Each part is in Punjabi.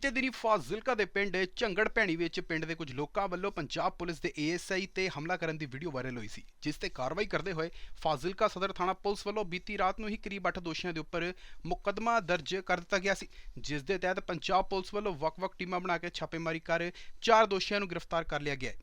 ਬੀਤੇ ਦਿਨੀ ਫਾਜ਼ਿਲਕਾ ਦੇ ਪਿੰਡ ਝੰਗੜ ਭੈਣੀ ਵਿੱਚ ਪਿੰਡ ਦੇ ਕੁਝ ਲੋਕਾਂ ਵੱਲੋਂ ਪੰਜਾਬ ਪੁਲਿਸ ਦੇ ਏਐਸਆਈ ਤੇ ਹਮਲਾ ਕਰਨ ਦੀ ਵੀਡੀਓ ਵਾਇਰਲ ਹੋਈ ਸੀ, ਜਿਸ ਤੇ ਕਾਰਵਾਈ ਕਰਦੇ ਹੋਏ ਫਾਜ਼ਿਲਕਾ ਸਦਰ ਥਾਣਾ ਪੁਲਿਸ ਵੱਲੋਂ ਬੀਤੀ ਰਾਤ ਨੂੰ ਹੀ ਕਰੀਬ 8 ਦੋਸ਼ੀਆਂ ਦੇ ਉੱਪਰ ਮੁਕੱਦਮਾ ਦਰਜ ਕਰ ਦਿੱਤਾ ਗਿਆ ਸੀ, ਜਿਸ ਦੇ ਤਹਿਤ ਪੰਜਾਬ ਪੁਲਿਸ ਵੱਲੋਂ ਵੱਖ-ਵੱਖ ਟੀਮਾਂ ਬਣਾ ਕੇ ਛਾਪੇਮਾਰੀ ਕਰ ਚਾਰ ਦੋਸ਼ੀਆਂ ਨੂੰ ਗ੍ਰਿਫਤਾਰ ਕਰ ਲਿਆ ਗਿਆ ਹੈ।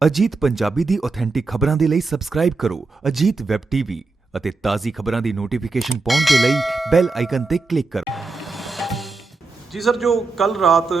ਅਜੀਤ ਪੰਜਾਬੀ ਦੀ ਆਥੈਂਟਿਕ ਖਬਰਾਂ ਦੇ ਲਈ ਸਬਸਕ੍ਰਾਈਬ ਕਰੋ ਅਜੀਤ ਵੈਬ ਟੀਵੀ ਅਤੇ ਤਾਜ਼ੀ ਖਬਰਾਂ ਦੀ ਨੋਟੀਫਿਕੇਸ਼ਨ ਪਾਉਣ ਦੇ ਲਈ ਬੈਲ ਆਈਕਨ ਤੇ ਕਲਿੱਕ ਕਰੋ। ਜੀ ਸਰ, ਜੋ ਕੱਲ ਰਾਤ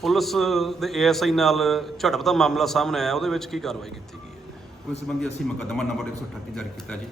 ਪੁਲਿਸ ਦੇ ਏਐਸਆਈ ਨਾਲ ਝੜਪ ਦਾ ਮਾਮਲਾ ਸਾਹਮਣੇ ਆਇਆ, ਉਹਦੇ ਵਿੱਚ ਕੀ ਕਾਰਵਾਈ ਕੀਤੀ ਗਈ ਹੈ? ਉਸ ਸੰਬੰਧੀ ਅਸੀਂ ਮੁਕੱਦਮਾ ਨੰਬਰ 138 ਜਾਰੀ ਕੀਤਾ ਜੀ।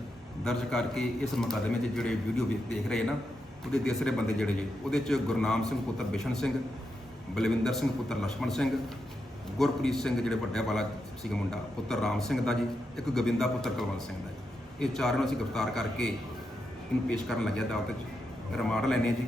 ਦਰਜ ਕਰਕੇ ਇਸ ਮੁਕੱਦਮੇ 'ਚ ਜਿਹੜੇ ਵੀਡੀਓ ਵੀ ਦੇਖ ਰਹੇ ਨਾ, ਉਹਦੇ ਤੀਸਰੇ ਬੰਦੇ ਜਿਹੜੇ ਜੀ, ਉਹਦੇ 'ਚ ਗੁਰਨਾਮ ਸਿੰਘ ਪੁੱਤਰ ਬਿਸ਼ਨ ਸਿੰਘ, ਬਲਵਿੰਦਰ ਸਿੰਘ ਪੁੱਤਰ ਲਛਮਣ ਸਿੰਘ, ਗੁਰਪ੍ਰੀਤ ਸਿੰਘ ਜਿਹੜੇ ਵੱਡੇ ਵਾਲਾ ਸੀਗਾ ਮੁੰਡਾ, ਪੁੱਤਰ ਰਾਮ ਸਿੰਘ ਦਾ ਜੀ, ਇੱਕ ਗੋਬਿੰਦਾ ਪੁੱਤਰ ਕੁਲਵੰਤ ਸਿੰਘ ਦਾ ਜੀ। ਇਹ ਚਾਰ ਨੂੰ ਅਸੀਂ ਗ੍ਰਿਫਤਾਰ ਕਰਕੇ ਇਹਨੂੰ ਪੇਸ਼ ਕਰਨ ਲੱਗਿਆ ਅਦਾਲਤ 'ਚ। ਰਿਮਾਂਡ ਲੈਣੇ ਜੀ।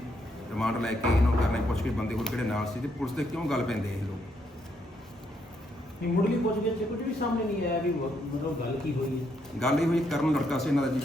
ਰਿਮਾਂਡ ਲੈ ਕੇ ਇਹਨਾਂ ਨੂੰ ਕਰਨਾ ਪੁੱਛ ਕੇ ਬੰਦੇ ਹੋਰ ਕਿਹੜੇ ਨਾਲ ਸੀ ਤੇ ਪੁਲਿਸ ਤੇ ਕਿਉਂ ਗੱਲ ਪੈਂਦੇ ਇਹ ਲੋਕ? ਨਹੀਂ ਮੁੱਢਲੀ ਪੁੱਛਗਿੱਛ 'ਚ ਕੁਝ ਵੀ ਸਾਹਮਣੇ ਨਹੀਂ ਆਇਆ ਵੀ ਵ- ਮਤਲਬ ਗੱਲ ਕੀ ਹੋਈ ਹੈ। ਗੱਲ ਇਹ ਹੋਈ ਕਰਨ ਲੜਕਾ ਸੀ ਇਹਨਾਂ ਦਾ ਜੀ।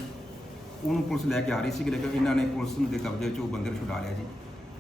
ਉਹਨੂੰ ਪੁਲਿਸ ਲੈ ਕੇ ਆ ਰਹੀ ਸੀ ਲੇਕਿਨ ਇਹਨਾਂ ਨੇ ਪੁਲਿਸ ਦੇ ਕਬਜ਼ੇ 'ਚੋਂ ਬੰਦੇ ਨੂੰ ਛੁਡਾ ਲਿਆ ਜੀ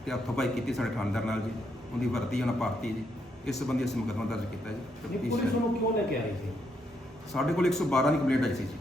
ਤੇ ਹੱਥੋਂ ਪਾਈ ਕੀਤੀ ਸਾਡੇ ਥਾਣੇਦਾਰ ਨਾਲ ਜੀ। ਉਹਦੀ ਵਰਦੀ ਉਹਨਾਂ ਭਾਰਤੀ ਜੀ। ਇਸ ਸੰਬੰਧੀ ਅਸੀਂ ਮੁਕੱਦਮਾ ਦਰਜ ਕੀਤਾ ਜੀ। ਨਹੀਂ ਤਫਤੀਸ਼ ਪੁਲਿਸ। ਉਹਨੂੰ ਕਿਉਂ ਲੈ ਕੇ ਆ ਰਹੀ ਸੀ? ਸਾਡੇ ਕੋਲ 112 ਦੀ ਕੰਪਲੇਂਟ ਆਈ ਸੀ ਜੀ।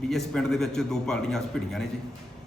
ਵੀ ਇਸ ਪਿੰਡ ਦੇ ਵਿੱਚ ਦੋ ਪਾਰਟੀਆਂ ਭਿੜੀਆਂ ਨੇ ਜੀ।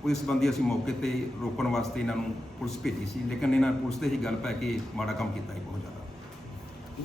ਉਸ ਸੰਬੰਧੀ ਅਸੀਂ ਮੌਕੇ ਤੇ ਰੋਕਣ ਵਾਸਤੇ ਇਹਨਾਂ ਨੂੰ ਪੁਲਿਸ ਭੇਜੀ ਸੀ ਲੇਕਿਨ ਇਹਨਾਂ ਪੁਲਿਸ ਤੇ ਹੀ ਗੱਲ ਪੈ ਕੇ ਮਾੜਾ ਕੰਮ ਕੀਤਾ ਜੀ ਬਹੁਤ ਜ਼ਿਆਦਾ।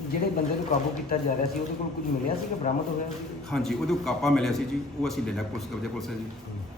ਜਿਹੜੇ ਬੰਦੇ ਨੂੰ ਕਾਬੂ ਕੀਤਾ ਜਾ ਰਿਹਾ ਸੀ ਉਹਦੇ ਕੋਲ ਕੁਝ ਮਿਲਿਆ ਸੀ ਕਿ ਬਰਾਮਦ ਹੋਇਆ ਸੀ? ਹਾਂਜੀ ਉਹਦੇ ਕੋਲ ਕਾਪਾ ਮਿਲਿਆ ਸੀ ਜੀ ਉਹ ਅਸੀਂ ਲੈ ਲਿਆ ਪੁਲਿਸ ਕਬਜ਼ੇ ਪੁਲਿਸ ਹੈ ਜੀ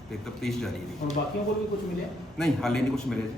ਤੇ ਤਫਤੀਸ਼ ਜਾਰੀ ਹੈ ਜੀ। ਹੁਣ ਬਾਕੀਆਂ ਕੋਲ ਵੀ ਕੁਝ ਮਿਲਿਆ? ਨਹੀਂ ਹਾਲੇ ਨਹੀਂ ਕੁਝ ਮਿਲਿਆ ਜੀ।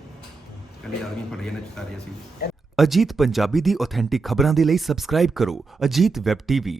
ਕੱਲੇ ਆਦਮੀ ਫੜੇ ਨੇ ਚਤਾਰੇ ਅਸੀਂ ਅਜੀਤ ਪੰਜਾਬੀ ਦੀ ਆਥੈਂਟਿਕ ਖਬਰਾਂ ਦੇ ਲਈ ਸਬਸਕ੍ਰਾਈਬ ਕਰੋ ਅਜੀਤ ਵੈਬ ਟੀਵੀ